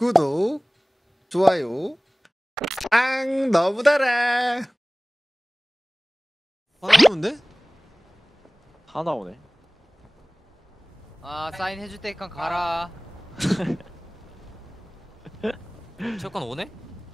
구독, 좋아요. 앙 너무 달아. 하나 나오는데? 다 나오네. 아 사인 해줄 때니까 가라 체육관 오네?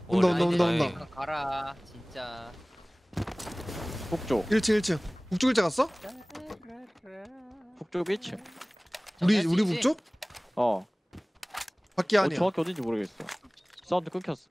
온다, 어, 온다, 온다. 온다. 그냥 가라 진짜 북쪽. 1층 1층. 북쪽 일자 갔어? 북쪽 1층. 우리 우리? 북쪽? 어. 밖에 어, 아니야. 정확히 어딘지 모르겠어. 사운드 끊겼어.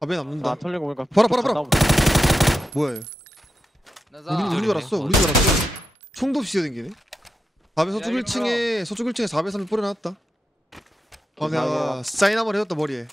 밥에 나 남는다. 털리고 보니까. 봐라, 봐라, 보다. 뭐야? 얘? 우리 우리 줄. 알았어. 어. 우리 줄 알았어. 총도 없이 뛰어댕기네. 밥에 서쪽 야, 1층에 서쪽 1층에 403을 뿌려놨다. 아 이상하다. 사인 한번 해줬다 머리에.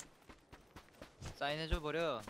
사인 해줘 버려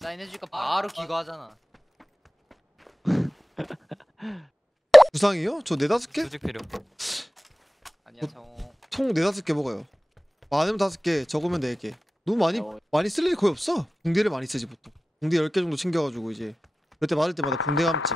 사인 해주니까 바로 기거하잖아 부상이요? 저 네다섯 개? 조직 필요. 아니야 뭐- 정호 총 네다섯 개 먹어요. 많으면 다섯 개, 적으면 네 개. 너무 많이 어, 많이 쓸 일이 거의 없어. 붕대를 많이 쓰지 보통. 붕대 10개 정도 챙겨가지고 이제 그때 맞을 때마다 붕대 감지.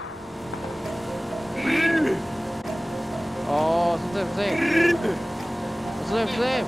어, 선생님, 선생님. 어, 선생님, 선생님.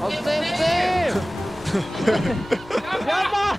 아, 선생님, 선생님. 야마!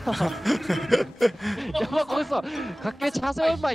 야마 거기서 각계 차세요, 임마.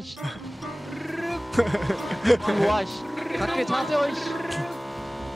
씨. 와, 씨. 각계 차세요, 씨.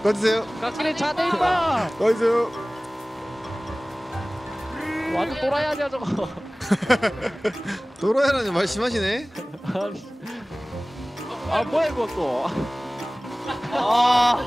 꺼주세요. 각계 차대, 임마. 꺼주세요. 완전 또라이 아니야, 저거. 도로야라니 말 심하시네. 아, 뭐야, 이거 또. 아,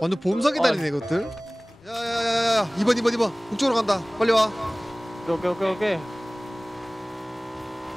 완전 보험사 기다리네 이것들. 야야야야야 2번 2번 2번 북쪽으로 간다. 빨리 와. 오케이, 오케이, 오케이.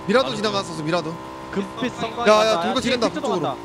미라도 지나갔었어 미라도. 금빛 성광. 야, 야, 돌고 지른다, 북쪽으로. 나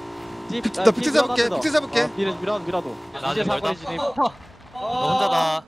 픽트 잡을게, 픽트 잡을게. 어, 미라 미라도 미라도. 나 이제 지금 멀다. 진입. 너 혼자다.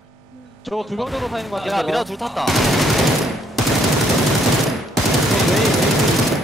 저거 두명 정도 타는 것 같아. 야 미라 둘 탔다.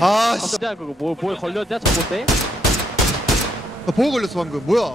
아 씨. 야 그거 뭐 뭐에 걸렸냐 저거 때? 나 보고 걸렸어 방금. 뭐야?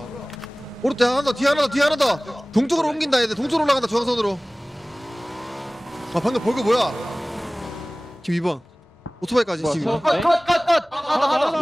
오른쪽 하나 더 뒤에 하나 더 뒤에 하나 더. 동쪽으로 옮긴다 얘들. 동쪽으로 올라간다 중앙선으로. 아 방금 볼거 뭐야? 지금 2번. 오토바이까지 뭐야 지금. 세웠네?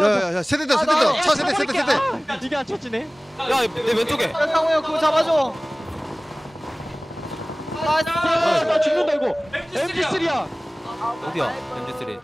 야야야 세대다 세대다 차 세대 세대 세대. 이게 안 쳐지네. 야 내 왼쪽에. 야 상호 형 그거 잡아줘 아, 나 죽는다 이거. MG3야. 어디야? MG3.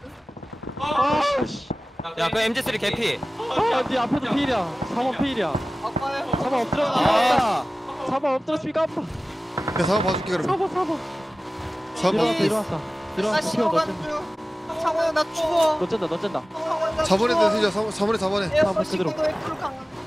아 씨. 야 그 MG3 개피. 아 네 앞에도 피일이야. 3번 피일이야. 아빠야 3번 엎드려 피가 아파. 3번 엎드려 피가 아파. 내가 상황 봐줄게 그러면. 4번 4번. 4번 일어났다 일어났다. 나중 상호 형나 죽어 너 쩐다 너 쩐다. 4번에 대세죠 4번에 4번에. 에어컨 그대로.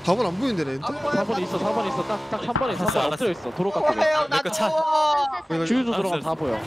4번 안 보이는데 렌트? 4번 있어 4번 있어 딱 딱 3번에 있어. 알았어, 3번 알았어. 엎드려 있어. 도로 깎고. 내거 차. 죽어 주유소 알았어, 들어가면 다 보여.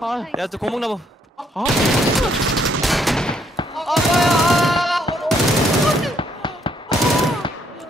아, 야 저 고목나무. 아, 아빠야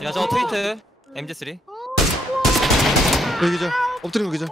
야저 트위트. MG3. 여기죠 엎드린 거 기죠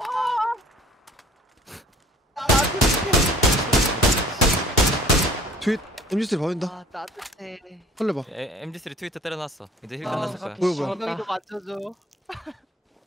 트윗 MG3 봐준다 아 따뜻해 헐레봐 에, MG3 트위트 때려놨어. 이제 힐 끝났을 거야. 뭐야, 뭐야. 엉덩이도 맞춰줘 야,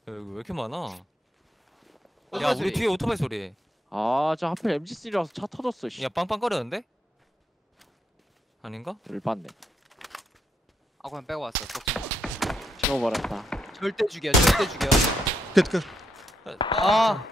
이거 왜 이렇게 많아? 야 오토바이 우리 소리. 뒤에 오토바이 소리. 아, 저 하필 MG3라서 차 터졌어. 씨. 야 빵빵거리는데? 아닌가? 열받네. 아 그냥 빼고 왔어. 죽어버렸다. 절대 죽여 절대 죽여 끝끝 아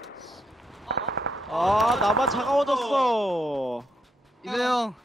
아, 나만 차가워졌어. 인호 형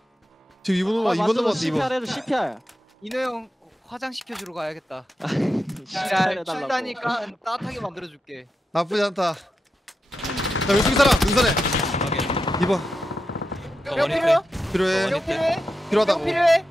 지금 2번 넘어 2번 넘어왔어 2번 CPR 해줘, CPR. 인호 형 화장 시켜주러 가야겠다 CPR 해달라고. 춥다니까 따뜻하게 만들어줄게 나쁘지 않다 자 왼쪽이 사람 능선에 확인. 2번 너형 원히트. 필요해? 필요해? 필요하다고 형 필요해?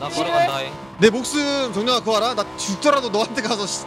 나 걸어간다. 이. 내 목숨 정령아 그거 알아? 나 죽더라도 너한테 가서 씨,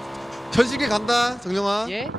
전시길 간다 정령아 예?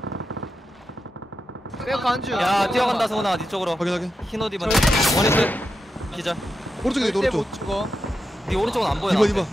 빼고 간주 야 뛰어간다 승훈아 네 쪽으로. 확인 확인 흰옷 입은 원히트. 기절. 오른쪽에 있다 오른쪽 못 죽어 네 오른쪽은 안 보여. 2번 나한테. 2번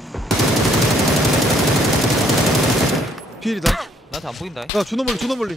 피일이다 나한테 안 보인다. 이. 야 존나 멀리 존나 멀리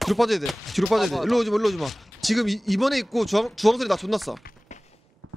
뒤로 빠져야 돼 뒤로 빠져야 돼 아, 일로 오지 마 일로 오지 마 지금 이, 2번에 있고 주황, 주황선이 나 존나 싸 야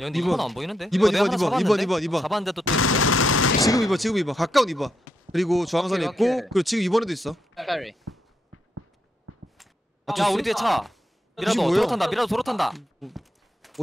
근데 이번. 이번 안 보이는데? 이번, 이거 내가 이번, 하나 이번, 잡았는데? 이번, 이번. 잡았는데 또또 있어. 지금 2번 지금 2번 가까운 2번 그리고 주황선에 오케이, 있고 오케이. 그리고 지금 2번에도 있어 까리 아, 야 우리 뒤에 차. 미라도? 도로 탄다 미라도 도로 탄다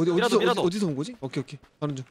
어디 미라도, 어디서 미라도. 어디, 어디 서 온 거지? 오케이 오케이 가는 중.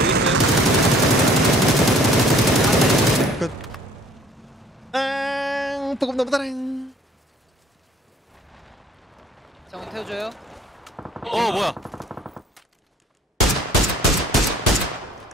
여기 있어요 아, 보급 넘어다랑. 잠깐 태워줘요. 어 뭐야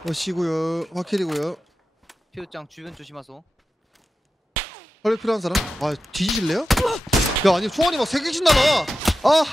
어시고요. 화킬이고요. 피우짱 주변 조심하소. 빨리 필요한 사람? 아 뒤지실래요? 야 아니 총알이 막 세 개씩 나가. 아,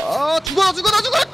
아 죽어라 죽어라 죽어라.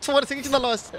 총알이 세 개씩 날라왔어.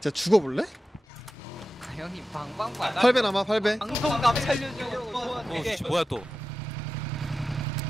자 죽어볼래? 아, 형님 방방방. 8배 남아 8배. 방송감 살려줘. 어 씨, 뭐야 또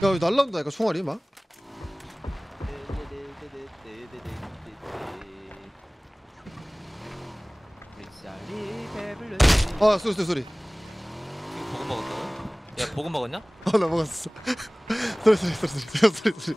야 이거 날라온다 이거 총알이 막. 아 소리 소리 소리. 야 보고 먹었냐? 아 나 먹었어. 소리 소리 소리 소리 소리 소리.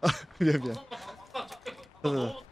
아 미안 미안. 어.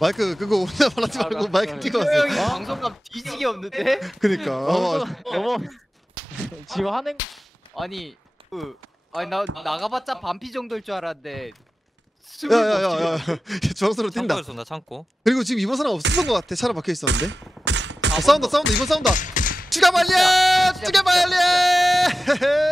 마이크 그거 오리나 말하지 말고 알았어, 마이크. 끼고 형이 왔어. 방송감 뒤지게 없는데? 그니까. 어, 너무 지금 하는 아니 그 아니 나 나가봤자 반피 정도일 줄 알았는데. 야야야야. 주황수로 뛴다. 창고에서 쏜다 창고 그리고 지금 이번 사람 없었던 것 같아. 차로 박혀 있었는데. 멈추- 어, 싸운다 싸운다 이번 싸운다. 추가 말려. 추가 말려.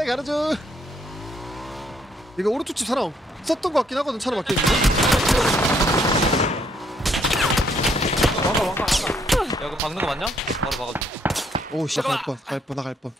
가는 중. 이거 오른쪽 집 사람 썼던 것 같긴 하거든. 차로 박혀 있는. 왕가 왕가 왕가 야 이거 박는 거 맞냐? 바로 박아줘 오씨 갈 뻔. 갈 뻔. 나갈 뻔.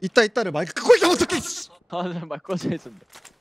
이따 이따를 마이크 끄고 있으면 어떡해. 씨. 아말 꺼져 있었네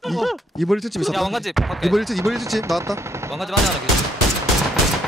이- 이번 1트 집야 있었다. 왕가집 밖에 이번 1트 이번 1트 집 나왔다. 왕가집 안에 하나 계시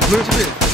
이번 1트 필.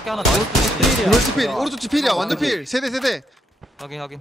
밖에 하나 필이야. 이번 1트 필. 오른쪽 집 필이야. 완전 필. 세대 세대. 확인 확인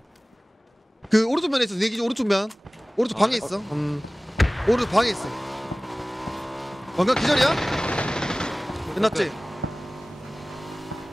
그 오른쪽 면에 있어. 내 기준 오른쪽 면. 오른쪽 아, 방에 그래? 있어. 음. 오른쪽 방에 있어. 뭔가 기절이야? 끝났지?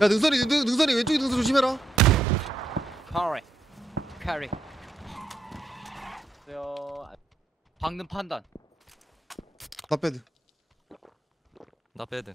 야 능선이 능, 능선이 왼쪽에 능선 조심해라. 카레. 카레. 요 박는 판단. 나 빼드. 나 빼드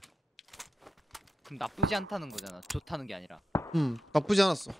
그럼 나쁘지 않다는 거잖아. 좋다는 게 아니라. 음 나쁘지 않았어.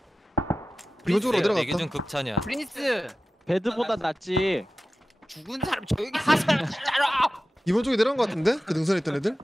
이번 쪽으로 내 내려갔다. 기준 극찬이야 프린스 배드보다 낫지 죽은 사람 조용히 진짜로. 이번 쪽에 내려간 것 같은데? 그 능선에 있던 애들?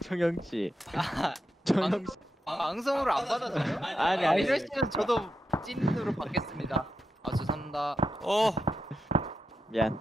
정영씨 아, 정영 씨 방송으로 안 받아줘요? 아니 아 아니 이러시면 저도 찐으로 받겠습니다. 아 죄송합니다. 어 미안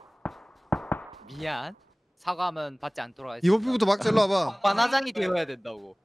미안. 사과하면 받지 않도록 하겠습니다. 이번 피부터 막 잘라 와봐. 관화장이 되어야 된다고.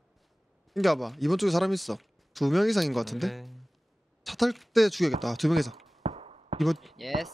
이게 와봐. 이번 쪽에 사람 있어. 두 명 이상인 것 같은데? 네. 차탈 때 죽여야겠다. 두 명 이상. 예스.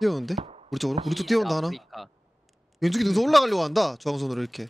뛰어오는데? 우리 쪽으로? 우리 쪽 뛰어온다 하나? 아프리카. 왼쪽에 능선 올라가려고 한다. 저항선으로 이렇게.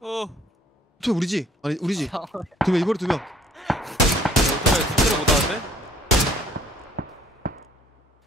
어저 우리지? 아니 우리지? 두 명 이번에 두 명. 오토바이 스피드를 못 하는데?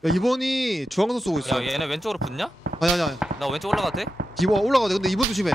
야 이번이 중앙선 쏘고 있어. 야 얘네 왼쪽으로 붙냐? 아니 아니 아니. 나 왼쪽 올라가도 돼? 이번 올라가야 돼. 근데 이번 조심해.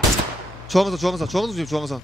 중앙선 중앙선 중앙선 조심 중앙선.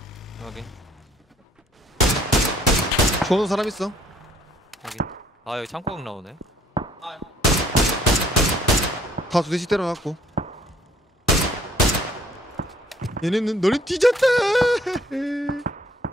여기 중앙선 사람 있어. 여기 아 여기 창고각 나오네 다 두 대씩 때려놨고. 얘네는 너네 뒤졌다.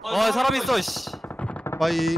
아 사람 있어 씨 바이.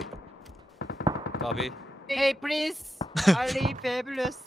까비 헤이 프린스. 알리 페블러스.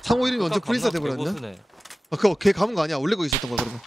상호 이름이 언제 아까 프린스가 돼버렸냐? 아 그거 걔 감은 거 아니야. 원래 거기 있었던 거야 그러면.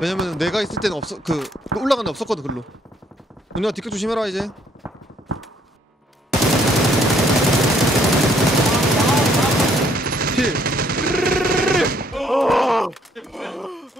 왜냐면 내가 있을 때는 없어 그 올라간 데 없었거든 글로. 은혜야 뒷길 조심해라 이제. 필.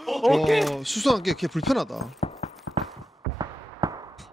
어, 수수한 게 걔 불편하다.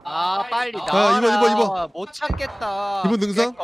아 빨리 야, 나와라. 이번, 이번, 이번. 못 참겠다. 이번 능선?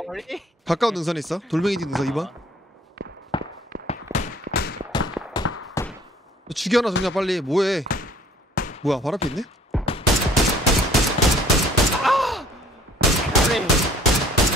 가까운 능선에 있어. 돌멩이 뒤 능선 2번. 죽여놔 정냐 빨리. 뭐해? 뭐야 바로 앞에 있네?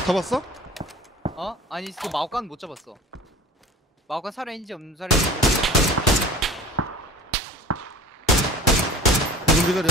잡았어? 어? 아니 그 마오카는 못 잡았어. 마오카 살아있는지 없는 살아있는지. 무슨 기다려?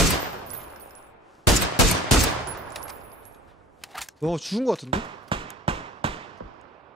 너 죽은 거 같은데?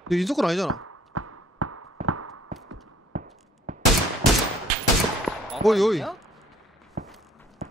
이거 인석건 아니잖아. 어이 어이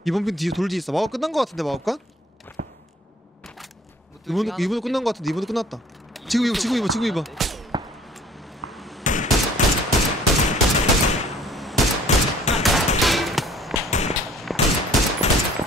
이번 빈 뒤에 돌지 있어 마법 끝난 거 같은데 마법관? 뭐 이번 이번도 끝난 거 같은데 이번도 끝났다 지금 입어, 지금 입어, 지금 입어.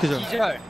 계절 기절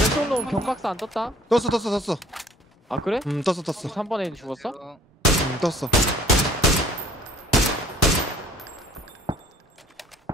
왼쪽 놈 경각사 안 떴다? 떴어 떴어 떴어 아 그래? 음 떴어 떴어 3번에 죽었어? 음 떴어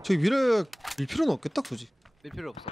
저기 위를 밀 필요는 없겠다 굳이. 밀 필요 없어.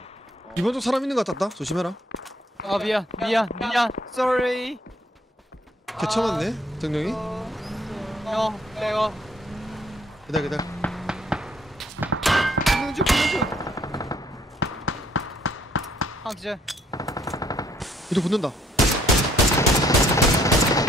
이번 쪽 사람 있는 거 같았다. 조심해라. 아 미안 미안 미안. Sorry. 개쳐맞네 정령이. 형 내가 기다려 기다려. 붙는 중 붙는 중 황기절. 이쪽 붙는다.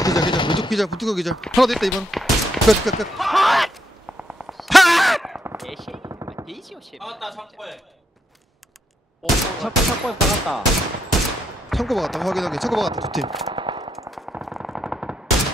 기자 기자 왼쪽 기자 붙은 거 기자 하나 더 있다 이번. 끝끝끝. 대시 대시오 씨 아따 창고에. 차고 차고에 박았다. 창고 박았다. 확인하게. 창고 박았다 두팀.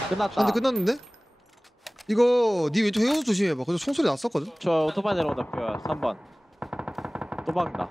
끝났다. 한대 끝났는데? 이거 네 왼쪽 해우소 조심해봐. 그래서 총소리 났었거든? 저 오토바이 내려온다 뼈야 3번. 또 박는다.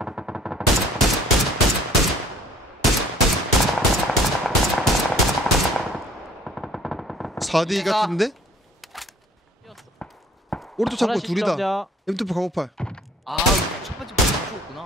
4D 얘가- 같은데? 오른쪽 창고 둘이다. 던져. M2 가고팔 아 첫 번째 다 죽었구나.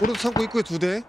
오른쪽 창고 입구에 두대차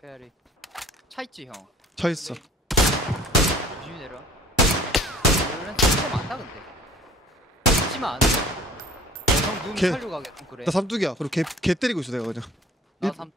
캐리. 차 있지 형? 있어. 조심히 내려. 원래는 진짜 많다 근데. 있지만 형눈 걔- 살려 가게 좀 그래. 나 삼뚝이야. 그리고 개, 개 때리고 있어 내가 그냥. 나 일- 삼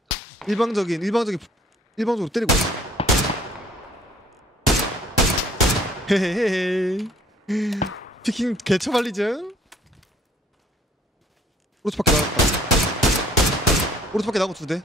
일방적인 일방적인 일방적으로 때리고 있어. 헤헤헤헤 피킹 개처 말리죠 오른쪽 밖에 나갔다 오른쪽 밖에 나고 두대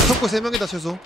창고 세 명이다 최소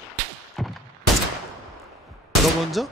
너 먼저?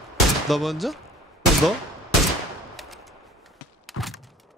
너 먼저? 너?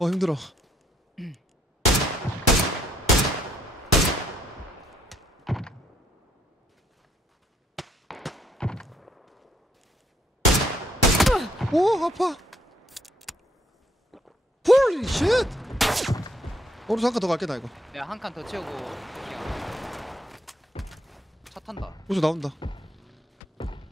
어 힘들어 오 아파 쉣 오른쪽 한칸더 갈게 나 이거. 내가 한 칸 더 채우고 그냥 차 탄다. 오른쪽 나온다.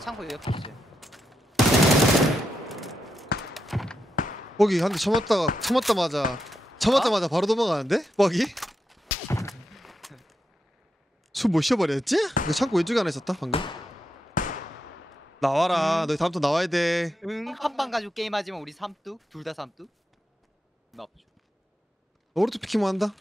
창고 옆에 이제 거기 한 대 쳐맞다가 쳐맞다마자 쳐맞자마자 바로 도망가는데? 뻑이? 숨못 쉬어버렸지? 이거 창고 왼쪽에 하나 있었다 방금 나와라. 너희 다음부터 나와야 돼. 응 한 방 가지고 게임하지만 우리 삼뚝? 둘 다 삼뚝? 나쁘죠. 오른쪽 peeking만 한다.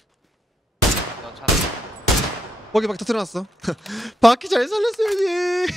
너차 뻑이 밖에 터트려놨어. 바퀴 잘 살렸어야지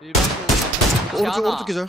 일반적으로 오른쪽 오른쪽 기절.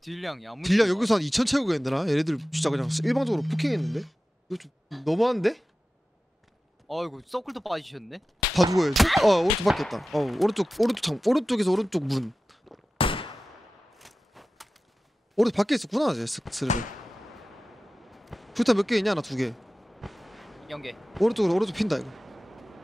딜량 야무 딜량 여기서 한 2천 채우고 했더라 얘네들 진짜 그냥 일방적으로 폭행했는데? 이거 좀 너무한데? 어이구 서클도 빠지셨네? 다 죽어야지? 어 오른쪽 밖에 있다. 어 오른쪽 오른쪽 창 오른쪽에서 오른쪽 문 오른쪽 밖에 있었구나 쟤 스- 스르르 풀탄 몇개 있냐 나 두 개. 연계 오른쪽으로 오른쪽 핀다 이거.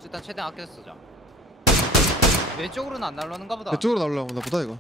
일단 최대한 아껴서 쓰자. 왼쪽으로는 안 날라오는가 보다. 이쪽으로 날라오나 보다 이거.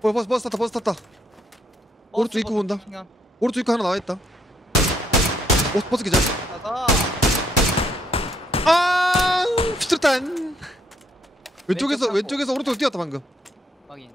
어 버스 버스 탔다 버스 탔다. 오른쪽 입구 본다. 오른쪽 입구 하나 나와 있다. 오 버스 기절. 가자 아 피트탄. 왼쪽에서 왼쪽 왼쪽에서 오른쪽으로 뛰었다 방금. 확인.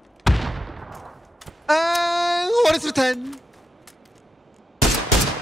아 와리 수류탄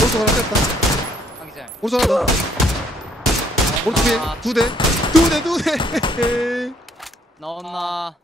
오른쪽 하나 뺐다. 황기잘 오른쪽 하나 더. 오른쪽 뒤에 두대. 두 대 두 대. 나왔나.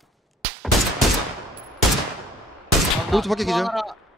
오른쪽 밖에 기절.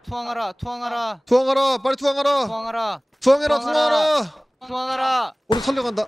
투항하라 투항하라. 투항하라 빨리 투항하라. 투항하라. 투항해라 투항하라. 투항하라. 투항하라. 오른쪽 살려간다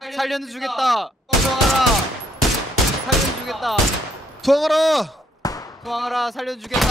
살려는 주겠다. 투항하라. 살려는 주겠다. 투항하라. 투항하라. 살려는 주겠다.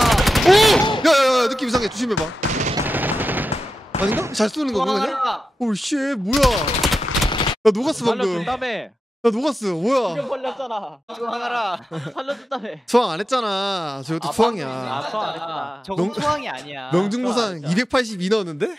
오! 야야야 느낌 이상해. 조심해봐. 아닌가? 잘 쏘는 거 그거 아니야? 투항하라. 오씨 뭐야? 야 녹았어 방금. 나 녹았어. 뭐야? 이거 걸렸잖아. 투항하라. 살려준다며. 투항 안 했잖아. 저것도 아, 투항이야. 아, 투항 안. 저건 명- 투항이 아니야. 명중무상 투항 282 넣었는데?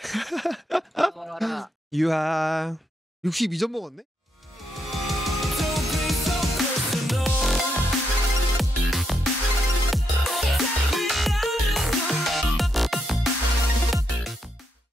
유하. 62점 먹었네?